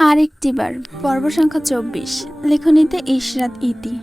আরেকটি বার পর্ব সংখ্যা চব্বিশ, লেখনীতে ইশরাত ইতি।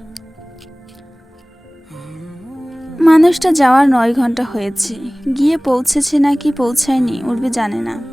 মানুষটা যাওয়ার নয় ঘণ্টা হয়েছে, গিয়ে পৌঁছেছে নাকি পৌঁছায়নি, উর্বি জানে না।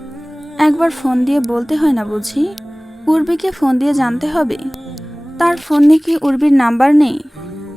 একবার ফোন দিয়ে বলতে হয় না বুঝি, উর্বিকে ফোন দিয়ে জানতে হবে? তার ফোনে কি উর্বির নাম্বার নেই,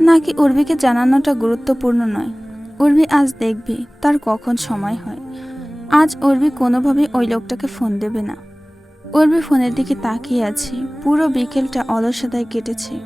নাকি উর্বিকে জানানোটা গুরুত্বপূর্ণ নয়। উর্বি আজ দেখবে, তার কখন সময় হয়। আজ উর্বি কোনোভাবেই ওই লোকটাকে ফোন দেবে না। উর্বি ফোনের দিকে তাকিয়ে আছে। পুরো বিকেলটা অলসতায় কেটেছে।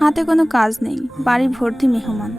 হাতে কোনো কাজ নেই, বাড়ি ভর্তি মেহমান।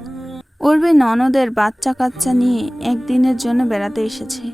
উর্বি ননদের বাচ্চা কাচ্চা নিয়ে একদিনের জন্য বেড়াতে এসেছে।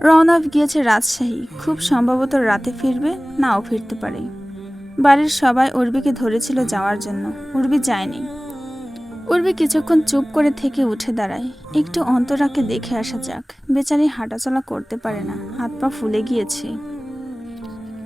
রওনা গিয়েছে রাজশাহী। খুব সম্ভবত রাতে ফিরবে, নাও ফিরতে পারে। বাড়ির সবাই উর্বিকে ধরেছিল যাওয়ার জন্য। উর্বি যায়নি। উর্বি কিছুক্ষণ চুপ করে থেকে উঠে দাঁড়ায়। একটু অন্তরাকে দেখে আসা যাক। বেচারি হাঁটাচলা করতে পারে না। হাত পা ফুলে গিয়েছে।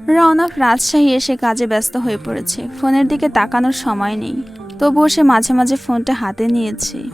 রওনাক রাজশাহী এসে কাজে ব্যস্ত হয়ে পড়েছে। ফোনের দিকে তাকানোর সময় নেই। তবুও সে মাঝে মাঝে ফোনটা হাতে নিয়েছে।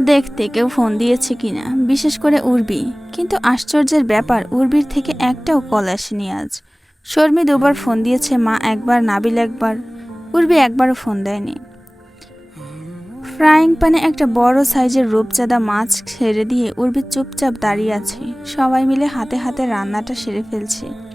দেখতে কেউ ফোন দিয়েছে কিনা? বিশেষ করে উর্বি। কিন্তু আশ্চর্যের ব্যাপার, উর্বির থেকে একটাও কল আসেনি আজ। শর্মি দুবার ফোন দিয়েছে, মা একবার, নাবিল একবার। উর্বি একবারও ফোন দেয়নি। ফ্রাইং প্যানে একটা বড় সাইজের রূপচাঁদা মাছ ছেড়ে দিয়ে উর্বি চুপচাপ দাঁড়িয়ে আছে। সবাই মিলে হাতে হাতে রান্নাটা সেরে ফেলছে।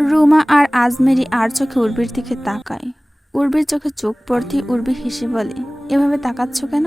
রুমা আর আজমেরি আর চোখে উর্বির দিকে তাকায়। উর্বির চোখে চোখ পড়তে উর্বি হেসে বলে, এভাবে তাকাচ্ছ কেন?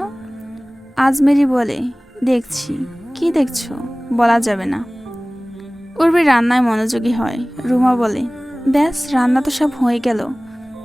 আজমেরি বলে, দেখছি। কি দেখছ? বলা যাবে না। উর্বি রান্নায় মনোযোগী হয়। রুমা বলে, ব্যাস, রান্না তো সব হয়ে গেল।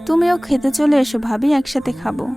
তুমিও খেতে চলে এসো, ভাবি একসাথে খাব।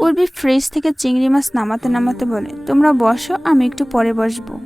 উর্বি ফ্রিজ থেকে চিংড়ি মাছ নামাতে নামাতে বলে, তোমরা বসো, আমি একটু পরে বসবো।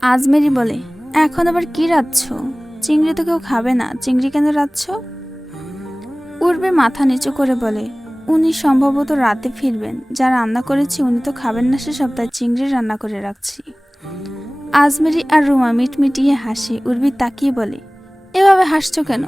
আজমেরি বলে এখন আবার কি রাঁধছ? চিংড়ি তো কেউ খাবে না। চিংড়ি কেন রাঁধছ? উর্বে মাথা নিচু করে বলে, উনি সম্ভবত রাতে ফিরবেন। যা রান্না করেছি উনি তো খাবেন না সে সপ্তাহে চিংড়ি রান্না করে রাখছি। আজমেরি আর রুমা মিটমিটিয়ে হাসে। উর্বি তাকিয়ে বলে, এভাবে হাসছো কেন?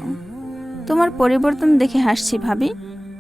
তোমার পরিবর্তন দেখে হাসছি ভাবি।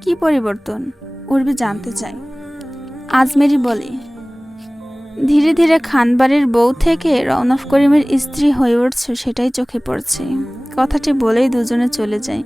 কি পরিবর্তন? উর্বি জানতে চায়। আজমেরি বলে ধীরে ধীরে খানবাড়ির বউ থেকে রওনফ করিমের স্ত্রী হয়ে উঠছে, সেটাই চোখে পড়ছে। কথাটি বলেই দুজনে চলে যায়।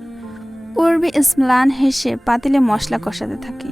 উর্বি ইসলান হেসে পাতিলে মশলা কষাতে থাকে।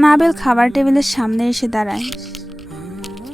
নাবেল খাবার টেবিলের সামনে এসে দাঁড়ায়।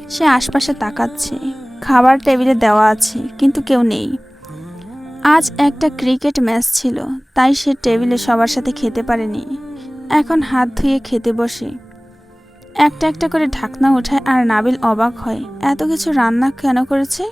সে আশপাশে তাকাচ্ছে। খাবার টেবিলে দেওয়া আছে, কিন্তু কেউ নেই। আজ একটা ক্রিকেট ম্যাচ ছিল, তাই সে টেবিলে সবার সাথে খেতে পারেনি। এখন হাত ধুয়ে খেতে বসে। একটা একটা করে ঢাকনা ওঠায় আর নাবিল অবাক হয়। এত কিছু রান্না কেন করেছে?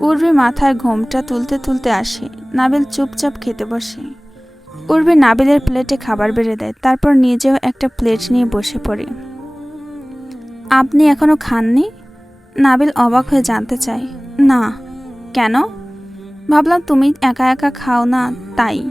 উর্বি মাথায় ঘোমটা তুলতে তুলতে আসে। নাবিল চুপচাপ খেতে বসে। উর্বি নাবিলের প্লেটে খাবার বেড়ে দেয়, তারপর নিজেও একটা প্লেট নিয়ে বসে পড়ে। আপনি এখনও খাননি? নাবিল অবাক হয়ে জানতে চায়। না। কেন? ভাবলাম তুমি একা একা খাও না, তাই।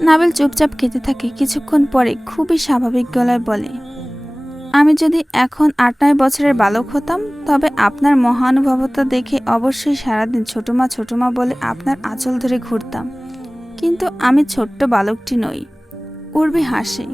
নাবিল চুপচাপ খেতে থাকে। কিছুক্ষণ পরে খুবই স্বাভাবিক গলায় বলে আমি যদি এখন আট নয় বছরের বালক হতাম, তবে আপনার মহানুভবতা দেখে অবশ্যই সারাদিন ছোটো মা ছোটো মা বলে আপনার আঁচল ধরে ঘুরতাম। কিন্তু আমি ছোট্ট বালকটি নই। উর্বি হাসে।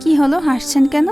কি হলো, হাসছেন কেন?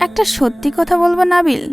একটা সত্যি কথা বলব, নাবিল।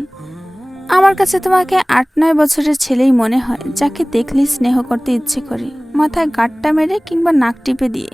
আমার কাছে তোমাকে আট নয় বছরের ছেলেই মনে হয়, যাকে দেখলেই স্নেহ করতে ইচ্ছে করে, মাথায় গাঁটটা মেরে কিংবা নাক টিপে দিয়ে।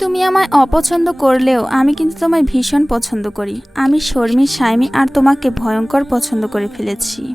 তুমি আমায় অপছন্দ করলেও আমি কিন্তু তোমায় ভীষণ পছন্দ করি। আমি শর্মি সাইমি আর তোমাকে ভয়ঙ্কর পছন্দ করে ফেলেছি।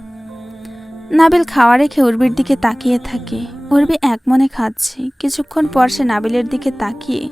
নাবিল খাওয়া রেখে উর্বির দিকে তাকিয়ে থাকে। উর্বি এক মনে খাচ্ছে। কিছুক্ষণ পর সে নাবিলের দিকে তাকিয়ে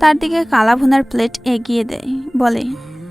তার দিকে কালা ভুনার প্লেট এগিয়ে দেয়। বলে,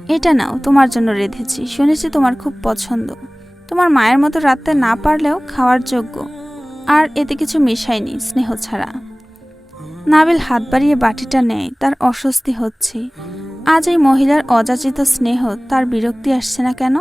এটা নাও, তোমার জন্য রেঁধেছি। শুনেছি তোমার খুব পছন্দ। তোমার মায়ের মতো রাখতে না পারলেও খাওয়ার যোগ্য। আর এতে কিছু মেশায়নি স্নেহ ছাড়া। নাবিল হাত বাড়িয়ে বাটিটা নেয়, তার অস্বস্তি হচ্ছে। আজ এই মহিলার অযাচিত স্নেহ, তার বিরক্তি আসছে না কেন?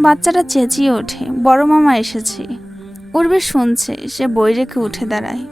বাচ্চাটা চেঁচিয়ে ওঠে, বড় মামা এসেছে। উর্বে শুনছে, সে বই রেখে উঠে দাঁড়ায়।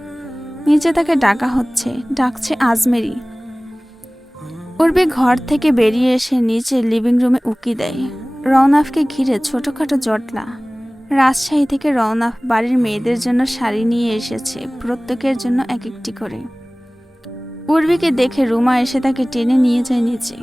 নিচে তাকে ডাকা হচ্ছে, ডাকছে আজমেরি। উর্বে ঘর থেকে বেরিয়ে এসে নিচে লিভিং রুমে উকি দেয়। রওনাফকে ঘিরে ছোটখাটো জটলা। রাজশাহী থেকে রওনাফ বাড়ির মেয়েদের জন্য শাড়ি নিয়ে এসেছে, প্রত্যেকের জন্য এক একটি করে। উর্বিকে দেখে রুমা এসে তাকে টেনে নিয়ে যায় নিচে।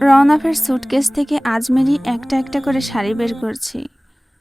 রওনাফের সুটকেস থেকে আজমেরি একটা একটা করে শাড়ি বের করছে।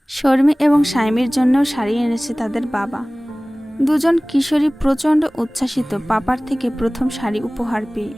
শর্মী এবং সাইমির জন্যও শাড়ি এনেছে তাদের বাবা। দুজন কিশোরী প্রচণ্ড উচ্ছ্বাসিত, পাপার থেকে প্রথম শাড়ি উপহার পেয়ে।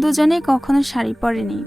দুজনেই কখনো শাড়ি পরেনি।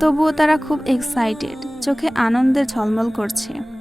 তবুও তারা খুব এক্সাইটেড চোখে আনন্দে ঝলমল করছে।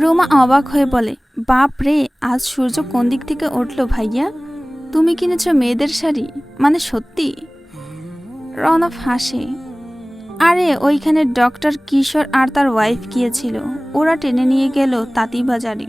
রুমা অবাক হয়ে বলে, বাপ রে, আজ সূর্য কোন দিক থেকে উঠল ভাইয়া? তুমি কিনেছো মেয়েদের শাড়ি? মানে সত্যি? রনফ হাসে, আরে, ওইখানে ডক্টর কিশোর আর তার ওয়াইফ গিয়েছিল। ওরা টেনে নিয়ে গেল তাঁতি বাজারে।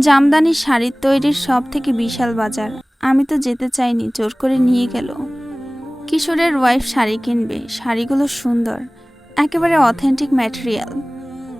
জামদানি শাড়ির তৈরির সব থেকে বিশাল বাজার। আমি তো যেতে চাইনি, জোর করে নিয়ে গেল। কিশোরের ওয়াইফ শাড়ি কিনবে। শাড়িগুলো সুন্দর, একেবারে অথেন্টিক ম্যাটেরিয়াল।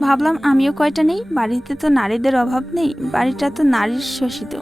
ভাবলাম আমিও কয়টা নেই, বাড়িতে তো নারীদের অভাব নেই, বাড়িটা তো নারীর শোষিত।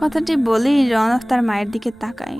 কথাটি বলেই রনক তার মায়ের দিকে তাকায়।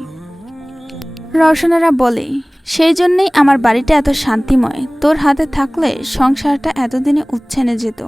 রওশনারা বলে, সেই জন্যই আমার বাড়িটা এত শান্তিময়। তোর হাতে থাকলে সংসারটা এতদিনে উচ্ছেনে যেত।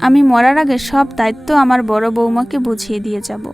আমি মরার আগে সব দায়িত্ব আমার বড় বৌমাকে বুঝিয়ে দিয়ে যাব।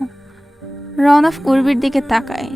রনফ উর্বির দিকে তাকায়।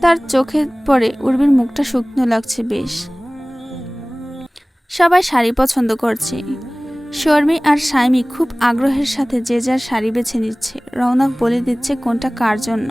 তার চোখে পড়ে উর্বির মুখটা শুকনো লাগছে বেশ। সবাই শাড়ি পছন্দ করছে। শর্মি আর সাইমি খুব আগ্রহের সাথে যে যার শাড়ি বেছে নিচ্ছে রৌনক বলে দিচ্ছে কোনটা কার জন্য।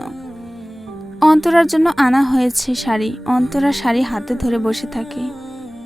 অন্তরার জন্য আনা হয়েছে শাড়ি, অন্তরা শাড়ি হাতে ধরে বসে থাকে।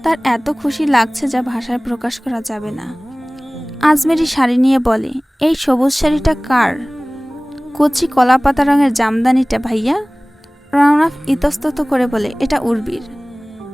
তার এত খুশি লাগছে যা ভাষায় প্রকাশ করা যাবে না। আজমেরি শাড়ি নিয়ে বলে, এই সবুজ শাড়িটা কার? কচি কলাপাতা রঙের জামদানিটা ভাইয়া? রওনাফ ইতস্তত করে বলে, এটা উর্বির।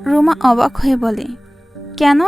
রুমা অবাক হয়ে বলে কেন?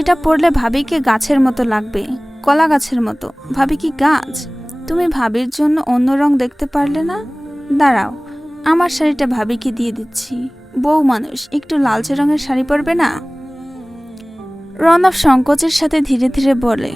এটা পরলে ভাবিকে গাছের মতো লাগবে, কলা গাছের মতো। ভাবি কি গাছ? তুমি ভাবির জন্য অন্য রং দেখতে পারলে না? দাঁড়াও, আমার শাড়িটা ভাবিকে দিয়ে দিচ্ছি। বউ মানুষ, একটু লালচে রঙের শাড়ি পরবে না? রনব সংকোচের সাথে ধীরে ধীরে বলে,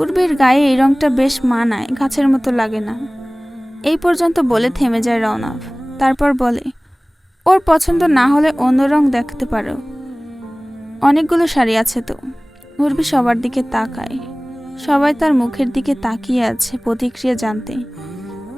উর্বির গায়ে এই রংটা বেশ মানায়, গাছের মতো লাগে না। এই পর্যন্ত বলে থেমে যায় রনব তারপর বলে, ওর পছন্দ না হলে অন্য রং দেখতে পারো। অনেকগুলো শাড়ি আছে তো। উর্বি সবার দিকে তাকায়। সবাই তার মুখের দিকে তাকিয়ে আছে প্রতিক্রিয়া জানতে।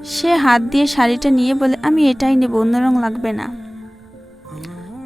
সে হাত দিয়ে শাড়িটা নিয়ে বলে, আমি এটাই নেব, অন্য রং লাগবে না।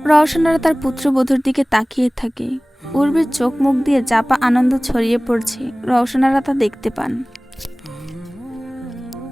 রওশনারা তার পুত্রবধূর দিকে তাকিয়ে থাকে। উর্বির চোখ মুখ দিয়ে চাপা আনন্দ ছড়িয়ে পড়ছে। রওশনারা তা দেখতে পান।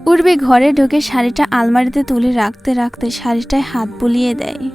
উর্বি ঘরে ঢুকে শাড়িটা আলমারিতে তুলে রাখতে রাখতে শাড়িটায় হাত বুলিয়ে দেয়।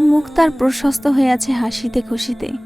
মুখ তার প্রশস্ত হয়ে আছে হাসিতে খুশিতে।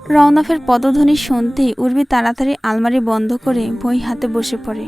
রওনাফের পদধ্বনি শুনতেই উর্বি তাড়াতাড়ি আলমারি বন্ধ করে বই হাতে বসে পড়ে।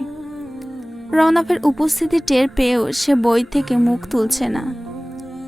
রওনাফের উপস্থিতি টের পেয়েও সে বই থেকে মুখ তুলছে না।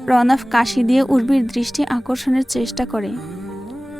রওনাফ কাশি দিয়ে উর্বির দৃষ্টি আকর্ষণের চেষ্টা করে।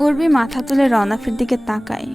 উর্বি মাথা তুলে রওনাফের দিকে তাকায়।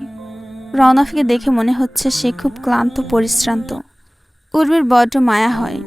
রওনাফকে দেখে মনে হচ্ছে সে খুব ক্লান্ত, পরিশ্রান্ত। উর্বির বড্ড মায়া হয়।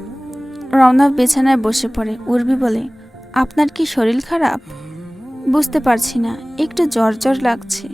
রওনাফ বিছানায় বসে পড়ে। উর্বি বলে, আপনার কি শরীর খারাপ? বুঝতে পারছি না, একটু জ্বর জ্বর লাগছে।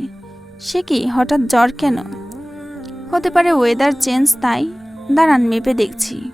সে কি, হঠাৎ জ্বর কেন? হতে পারে ওয়েদার চেঞ্জ তাই? দাঁড়ান, মেপে দেখছি।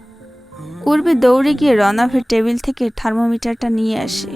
উর্বি দৌড়ে গিয়ে রনফের টেবিল থেকে থার্মোমিটারটা নিয়ে আসে।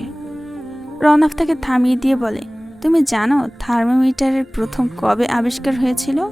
রনফ তাকে থামিয়ে দিয়ে বলে, তুমি জানো থার্মোমিটারের প্রথম কবে আবিষ্কার হয়েছিল?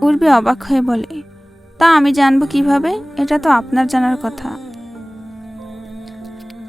উর্বি অবাক হয়ে বলে, তা আমি জানব কীভাবে? এটা তো আপনার জানার কথা।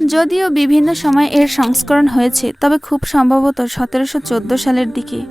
যদিও বিভিন্ন সময় এর সংস্করণ হয়েছে, তবে খুব সম্ভবত সতেরোশো চোদ্দ সালের দিকে।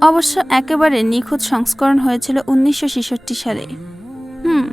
অবশ্য একেবারে নিখুঁত সংস্করণ হয়েছিল উনিশশো ছেষট্টি সালে। হুম,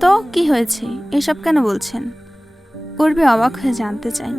তো কি হয়েছে? এসব কেন বলছেন? উর্বি অবাক হয়ে জানতে চাই।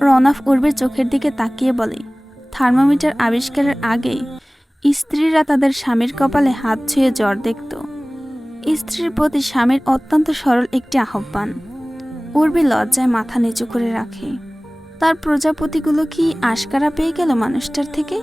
রনফ উর্বির চোখের দিকে তাকিয়ে বলে, থার্মোমিটার আবিষ্কারের আগে স্ত্রীরা তাদের স্বামীর কপালে হাত ছুঁয়ে জ্বর দেখত। স্ত্রীর প্রতি স্বামীর অত্যন্ত সরল একটি আহ্বান। উর্বি লজ্জায় মাথা নিচু করে রাখে। তার প্রজাপতিগুলো কি আশকারা পেয়ে গেল মানুষটার থেকে?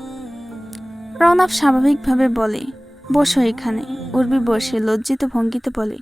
রনব স্বাভাবিকভাবে বলে, বসো এখানে। উর্বি বসে লজ্জিত ভঙ্গিতে বলে,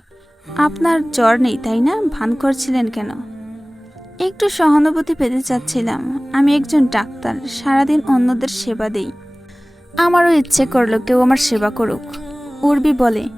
আপনার জ্বর নেই, তাই না? ভান করছিলেন কেন? একটু সহানুভূতি পেতে চাচ্ছিলাম। আমি একজন ডাক্তার, সারাদিন অন্যদের সেবা দেই। আমারও ইচ্ছে করল কেউ আমার সেবা করুক। উর্বি বলে,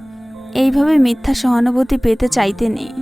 এইভাবে মিথ্যা সহানুভূতি পেতে চাইতে নেই।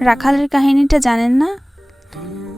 রাখালের কাহিনীটা জানেন না?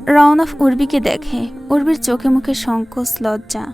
রওনফ উর্বিকে দেখে। উর্বির চোখে মুখে সংকোচ, লজ্জা।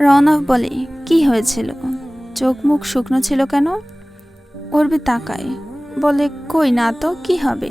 রওনফ বলে, কি হয়েছিল? চোখ মুখ শুকনো ছিল কেন? উর্বি তাকায়, বলে, কই না তো, কি হবে?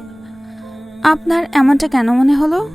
আপনার এমনটা কেন মনে হলো?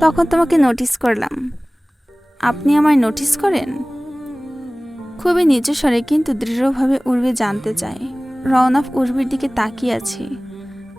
তখন তোমাকে নোটিস করলাম। আপনি আমায় নোটিস করেন? খুবই নিচু স্বরে কিন্তু দৃঢ়ভাবে উর্বি জানতে চায়। রওনাফ উর্বির দিকে তাকিয়ে আছে।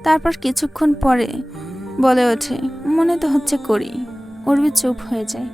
তারপর কিছুক্ষণ পরে বলে ওঠে, মনে তো হচ্ছে করি। উর্বি চুপ হয়ে যায়।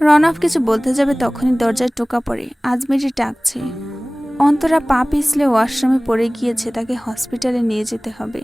রনফ কিছু বলতে যাবে তখনই দরজায় টোকা পড়ে আজমিরি ডাকছে। অন্তরা পা পিছলে ওয়াশরুমে পড়ে গিয়েছে, তাকে হসপিটালে নিয়ে যেতে হবে।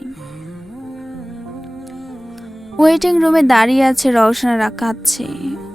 ওয়েটিং রুমে দাঁড়িয়ে আছে রওশনারা, কাঁদছে।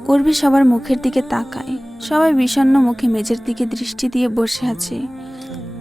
উর্বি সবার মুখের দিকে তাকায়। সবাই বিষণ্ণ মুখে মেঝের দিকে দৃষ্টি দিয়ে বসে আছে।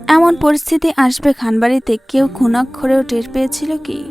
এমন পরিস্থিতি আসবে খানবাড়িতে কেউ খুনাক্ষরেও টের পেয়েছিল কি?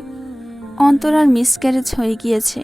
অন্তরার মিসক্যারেজ হয়ে গিয়েছে।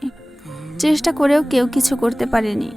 চেষ্টা করেও কেউ কিছু করতে পারেনি।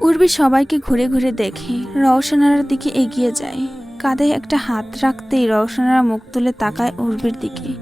উর্বি সবাইকে ঘুরে ঘুরে দেখে, রওশনারার দিকে এগিয়ে যায়। কাঁধে একটা হাত রাখতেই রওশনারা মুখ তুলে তাকায় উর্বির দিকে।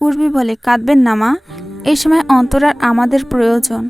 উর্বি বলে, কাঁদবেন না মা এই সময় অন্তরার আমাদের প্রয়োজন।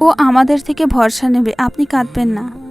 ও আমাদের থেকে ভরসা নেবে, আপনি কাঁদবেন না।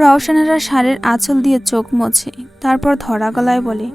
রওশনারা শাড়ির আঁচল দিয়ে চোখ মোছে, তারপর ধরা গলায় বলে,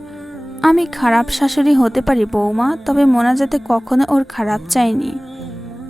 আমি খারাপ শাশুড়ি হতে পারি বৌমা, তবে মোনা যাতে কখনো ওর খারাপ চাইনি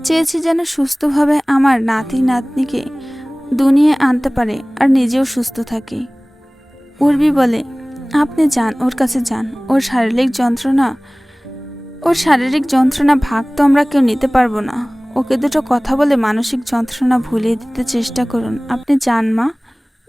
চেয়েছি যেন সুস্থভাবে আমার নাতি নাতনিকে দুনিয়ে আনতে পারে আর নিজেও সুস্থ থাকে। উর্বি বলে, আপনি যান, ওর কাছে যান। ওর শারীরিক যন্ত্রণা, ওর শারীরিক যন্ত্রণা ভাগ তো আমরা কেউ নিতে পারব না। ওকে দুটো কথা বলে মানসিক যন্ত্রণা ভুলিয়ে দিতে চেষ্টা করুন। আপনি যান, মা।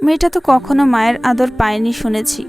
মেয়েটা তো কখনো মায়ের আদর পায়নি শুনেছি।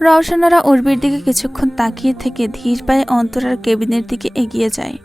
রওশনারা উর্বির দিকে কিছুক্ষণ তাকিয়ে থেকে ধীর পায়ে অন্তরার কেবিনের দিকে এগিয়ে যায়।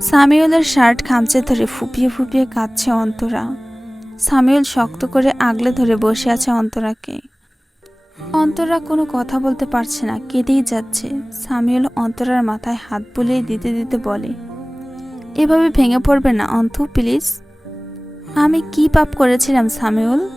সামিউলের শার্ট খামচে ধরে ফুপিয়ে ফুপিয়ে কাঁদছে অন্তরা। সামিউল শক্ত করে আগলে ধরে বসে আছে অন্তরাকে। অন্তরা কোনো কথা বলতে পারছে না, কেঁদেই যাচ্ছে। সামিউল অন্তরার মাথায় হাত বুলিয়ে দিতে দিতে বলে, এভাবে ভেঙে পড়বে না, অন্তু, প্লিজ। আমি কি পাপ করেছিলাম, সামিউল?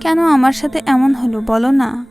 কেন আমার সাথে এমন হলো, বলো না।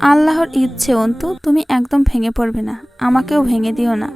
আল্লাহর ইচ্ছে অন্তু, তুমি একদম ভেঙে পড়বে না, আমাকেও ভেঙে দিও না।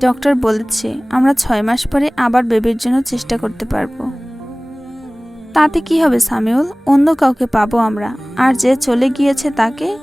ডক্টর বলেছে, আমরা ছয় মাস পরে আবার বেবির জন্য চেষ্টা করতে পারব। তাতে কি হবে, সামিউল? অন্য কাউকে পাবো আমরা, আর যে চলে গিয়েছে তাকে?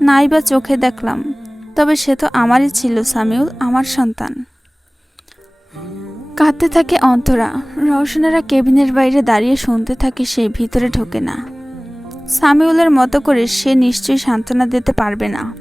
নাই বা চোখে দেখলাম, তবে সে তো আমারই ছিল, সামিউল, আমার সন্তান। কাঁদতে থাকে অন্তরা। রওশনেরা কেবিনের বাইরে দাঁড়িয়ে শুনতে থাকে সে ভিতরে ঢোকে না। সামিউলের মতো করে সে নিশ্চয়ই সান্ত্বনা দিতে পারবে না।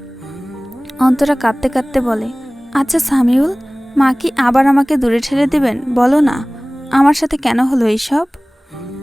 অন্তরা কাঁদতে কাঁদতে বলে আচ্ছা সামিউল, মা কি আবার আমাকে দূরে ঠেলে দেবেন? বলো না। আমার সাথে কেন হলো এইসব?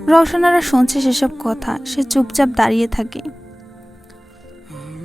রওশনারা শুনছে সেসব কথা। সে চুপচাপ দাঁড়িয়ে থাকে।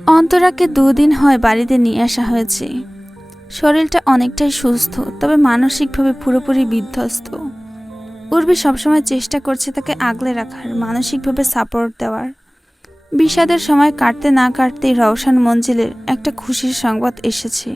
অন্তরাকে দুদিন হয় বাড়িতে নিয়ে আসা হয়েছে। শরীরটা অনেকটাই সুস্থ, তবে মানসিকভাবে পুরোপুরি বিধ্বস্ত। উর্বি সবসময় চেষ্টা করছে তাকে আগলে রাখার, মানসিকভাবে সাপোর্ট দেওয়ার। বিষাদের সময় কাটতে না কাটতেই রওশন মঞ্জিলের একটা খুশির সংবাদ এসেছে।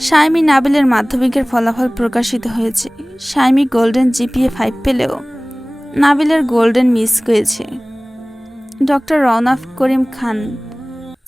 সাইমি নাবিলের মাধ্যমিকের ফলাফল প্রকাশিত হয়েছে। সাইমি গোল্ডেন জিপিএ ফাইভ পেলেও নাবিলের গোল্ডেন মিস হয়েছে ডক্টর রওনাফ করিম খান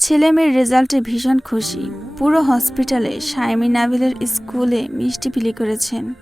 ছেলে মেয়ের রেজাল্টে ভীষণ খুশি। পুরো হসপিটালে সাইমি নাবিলের স্কুলে মিষ্টি বিলি করেছেন।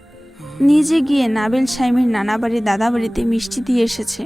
নিজে গিয়ে নাবিল সাইমির নানা বাড়ি দাদা বাড়িতে মিষ্টি দিয়ে এসেছে।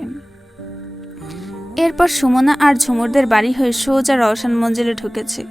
এরপর সুমনা আর ঝুমুরদের বাড়ি হয়ে সোজা রওশন মঞ্জিলে ঢুকেছে।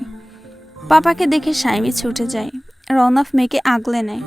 পাপাকে দেখে সাইমি ছুটে যায় রওনাফ মেয়েকে আগলে নেয়।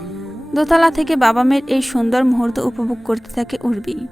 দোতলা থেকে বাবা মেয়ের এই সুন্দর মুহূর্ত উপভোগ করতে থাকে উর্বি।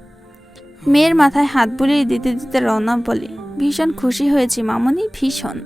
মেয়ের মাথায় হাত বুলিয়ে দিতে দিতে রওনা বলে, ভীষণ খুশি হয়েছি মামনি, ভীষণ।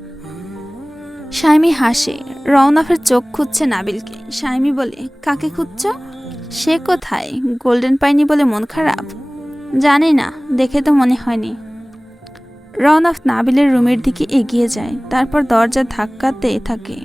সাইমি হাসে রওনাফের চোখ খুঁজছে নাবিলকে। সাইমি বলে, কাকে খুঁজছ? সে কোথায়? গোল্ডেন পাইনি বলে মন খারাপ? জানি না, দেখে তো মনে হয়নি। রওনাফ নাবিলের রুমের দিকে এগিয়ে যায়, তারপর দরজা ধাক্কাতে থাকে।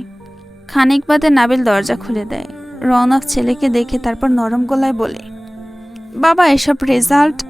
খানিক বাদে নাবিল দরজা খুলে দেয়। রওনাফ ছেলেকে দেখে তারপর নরম গলায় বলে, বাবা, এসব রেজাল্ট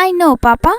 আই নো, পাপা।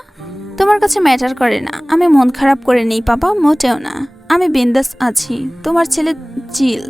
তোমার কাছে ম্যাটার করে না। আমি মন খারাপ করে নেই, পাপা, মোটেও না। আমি বিন্দাস আছি। তোমার ছেলে চিল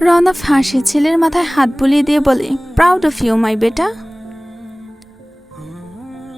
রওনাফ হাসে ছেলের মাথায় হাত বুলিয়ে দিয়ে বলে প্রাউড অফ ইউ মাই বেটা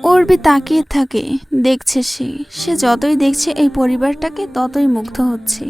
উর্বি তাকিয়ে থাকে। দেখছে সে। সে যতই দেখছে এই পরিবারটাকে, ততই মুগ্ধ হচ্ছে।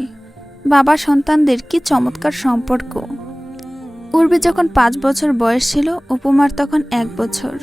বাবা সন্তানদের কি চমৎকার সম্পর্ক। উর্বি যখন পাঁচ বছর বয়স ছিল, উপমার তখন এক বছর।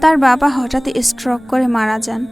তার বাবা হঠাৎ স্ট্রোক করে মারা যান।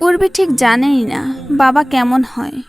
উর্বি ঠিক জানেই না বাবা কেমন হয়।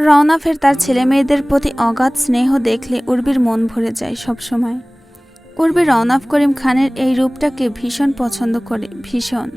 রওনাফের তার ছেলে মেয়েদের প্রতি অগাধ স্নেহ দেখলে উর্বির মন ভরে যায় সবসময়। উর্বি রওনাফ করিম খানের এই রূপটাকে ভীষণ পছন্দ করে, ভীষণ।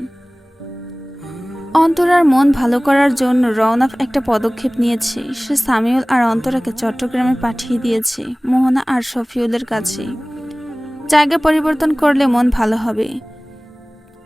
অন্তরার মন ভালো করার জন্য রওনাফ একটা পদক্ষেপ নিয়েছে। সে সামিউল আর অন্তরাকে চট্টগ্রামে পাঠিয়ে দিয়েছে, মোহনা আর শফিউলের কাছে। জায়গা পরিবর্তন করলে মন ভালো হবে।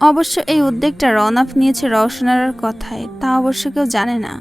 অবশ্য এই উদ্যোগটা রওনাফ নিয়েছে রওশনারার কথায়, তা অবশ্য কেউ জানে না।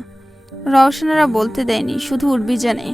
রওশনারা বলতে দেয়নি, শুধু উর্বি জানে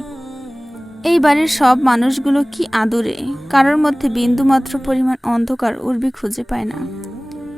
এই বাড়ির সব মানুষগুলো কি আদরে? কারোর মধ্যে বিন্দুমাত্র পরিমাণ অন্ধকার উর্বি খুঁজে পায় না।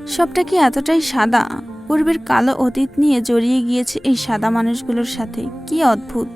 সবটা কি এতটাই সাদা? উর্বির কালো অতীত নিয়ে জড়িয়ে গিয়েছে এই সাদা মানুষগুলোর সাথে। কি অদ্ভুত।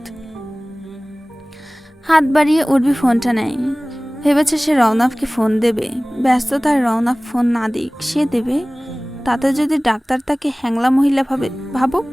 হাত বাড়িয়ে উর্বি ফোনটা নেয়। ভেবেছে সে রওনাফকে ফোন দেবে। ব্যস্ততায় রওনাফ ফোন না দিক, সে দেবে। তাতে যদি ডাক্তার তাকে হ্যাংলা মহিলা ভাবে ভাবুক?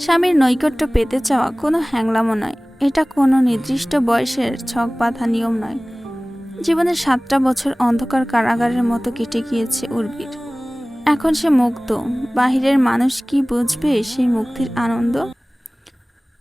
স্বামীর নৈকট্য পেতে চাওয়া কোনো হ্যাংলামো নয়। এটা কোনো নির্দিষ্ট বয়সের ছক বাঁধা নিয়ম নয়। জীবনের সাতটা বছর অন্ধকার কারাগারের মতো কেটে গিয়েছে উর্বির। এখন সে মুক্ত। বাহিরের মানুষ কি বুঝবে সেই মুক্তির আনন্দ?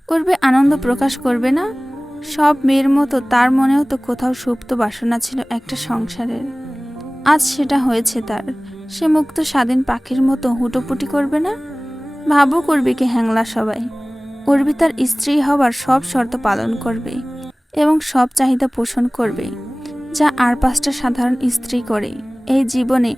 করবে আনন্দ প্রকাশ করবে না? সব মেয়ের মতো তার মনেও তো কোথাও সুপ্ত বাসনা ছিল একটা সংসারের। আজ সেটা হয়েছে তার। সে মুক্ত স্বাধীন পাখির মতো হুটোপুটি করবে না? ভাবো করবে কি হ্যাংলা সবাই। উর্বি তার স্ত্রী হবার সব শর্ত পালন করবে এবং সব চাহিদা পোষণ করবে, যা আর পাঁচটা সাধারণ স্ত্রী করে। এই জীবনে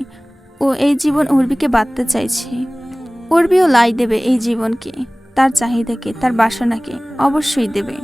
ও এই জীবন উর্বিকে বাঁধতে চাইছে। উর্বিও লাই দেবে এই জীবনকে। তার চাহিদাকে, তার বাসনাকে অবশ্যই দেবে।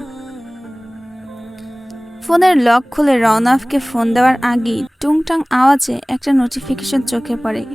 ফোনের লক খুলে রওনাফকে ফোন দেওয়ার আগেই টুংটাং আওয়াজে একটা নোটিফিকেশন চোখে পড়ে।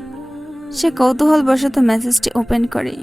সে কৌতূহলবশত মেসেজটি ওপেন করে।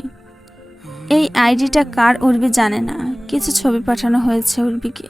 এই আইডিটা কার উর্বি জানে না। কিছু ছবি পাঠানো হয়েছে উর্বিকে।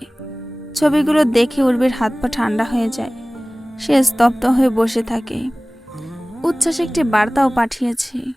ছবিগুলো দেখে উর্বির হাত পা ঠান্ডা হয়ে যায়। সে স্তব্ধ হয়ে বসে থাকে। উচ্ছ্বাস একটি বার্তাও পাঠিয়েছি।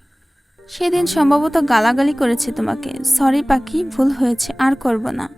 সেদিন সম্ভবত গালাগালি করেছে তোমাকে। সরি পাখি, ভুল হয়েছে, আর করব না।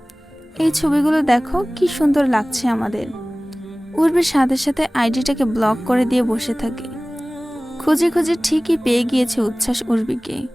এই ছবিগুলো দেখো, কি সুন্দর লাগছে আমাদের। উর্বির সাথে সাথে আইডিটাকে ব্লক করে দিয়ে বসে থাকে। খুঁজে খুঁজে ঠিকই পেয়ে গিয়েছে উচ্ছ্বাস উর্বিকে।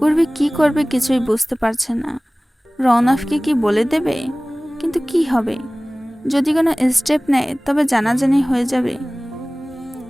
উর্বি কি করবে কিছুই বুঝতে পারছে না। রওনাফকে কি বলে দেবে? কিন্তু কি হবে? যদি কোনো স্টেপ নেয়, তবে জানাজানি হয়ে যাবে।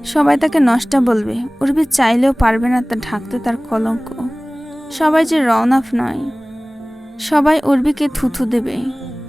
সবাই তাকে নষ্টা বলবে। উর্বি চাইলেও পারবে না তা ঢাকতে তার কলঙ্ক। সবাই যে রওনাফ নয়। সবাই উর্বিকে থুথু দেবে।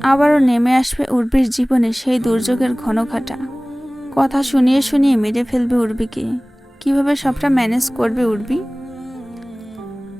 আবারও নেমে আসবে উর্বির জীবনে সেই দুর্যোগের ঘনঘাটা। কথা শুনিয়ে শুনিয়ে মেরে ফেলবে উর্বিকে। কীভাবে সবটা ম্যানেজ করবে উর্বি?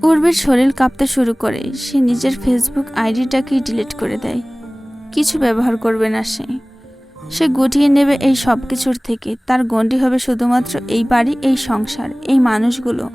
উর্বির শরীর কাঁপতে শুরু করে। সে নিজের ফেসবুক আইডিটাকেই ডিলিট করে দেয়। কিছু ব্যবহার করবে না সে। সে গুটিয়ে নেবে এই সব কিছুর থেকে। তার গণ্ডি হবে শুধুমাত্র এই বাড়ি, এই সংসার, এই মানুষগুলো।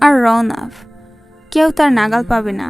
আর রওনাফ, কেউ তার নাগাল পাবে না।